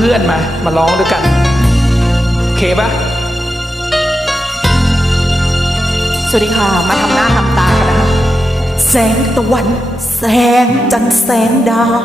เพื่อนมา มาร้องด้วยกัน เคปะสวัสดีค่ะ มาทำหน้าทำตากันนะคะ แสงตะวัน แสงจันทร์แสงดาว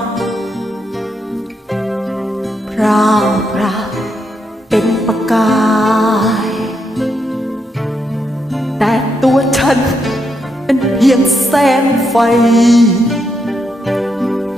พรางพราเป็นประกาย แต่ตัวฉันเป็นเพียงแสงไฟ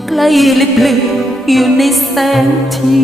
ใกล้ลิบลิบ อยู่ในแสงเที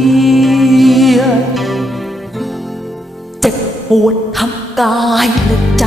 ยนเจ็บปวดทั้งกายและใจ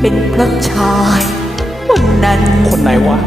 เป็นพระชายคนนั้นคนไหนวะ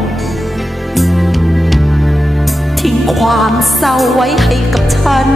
ทิ้งความเศร้าไว้ให้กับฉัน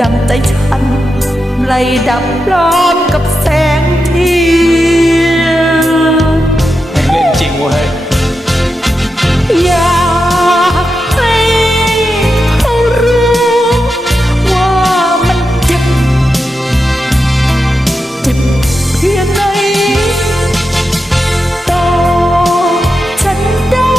ดังใจฉันไล่ดับพร้อมกับแสงเทีย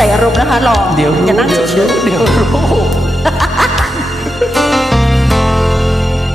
ใส่อารมณ์นะคะลองเดี๋ยวรู้อย่านั่งเดี๋ยวเฉรู้ยเดี๋ยวรู้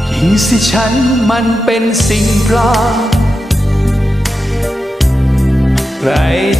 ยิ่งสิฉันมันเป็นสิ่งปลอมใคร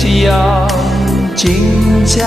จะยอมจริงใจ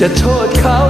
จะโทษเขา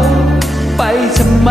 ไปทำไม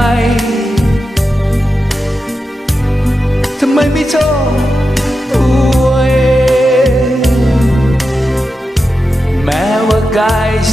ทำไมไม่โทษ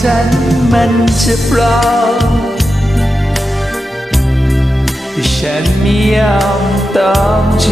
ฉันมันจะปลอมฉันไม่ยอมตอมใจ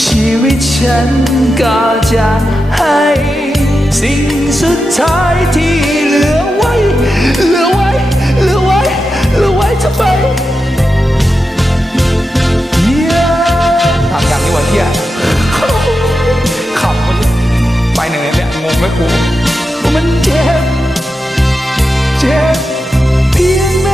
ชีวิตฉันก็จะให้ สิ่งสุดท้ายที่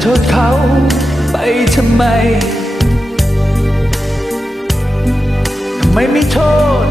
โทษเขาไปทำไม ทำไมไม่โทษ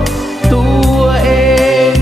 ตัวเอง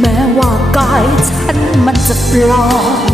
แม้ว่ากายฉันมันจะปลอม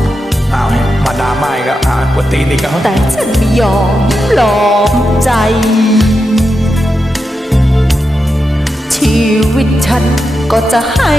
เอามาดราม่าอีกแล้วอะปวดตีนอีกแล้วแต่ฉันไม่ยอมปลอมใจ ชีวิตฉันก็จะให้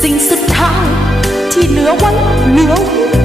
สิ่งสุดท้าย ที่เหลือไว้เหลือ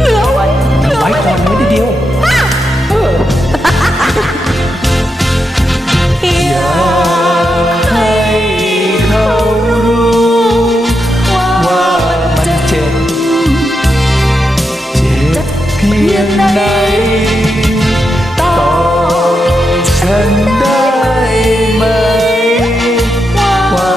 เหลือไว้เหลือไว้ไว้ก่อน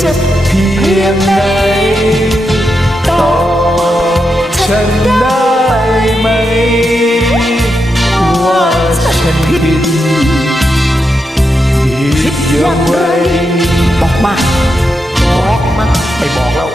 เจ็บเพียงไหนต่อฉันได้ไหม ว่าฉันผิดผิดอย่างไรบอกมาบอกมาไม่บอกแล้ว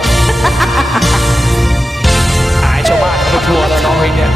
อายชาวบ้านเขาไปทัวร์แล้วน้องเพลงเนี่ย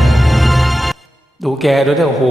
ดูแกด้วยเถอะโอ้โห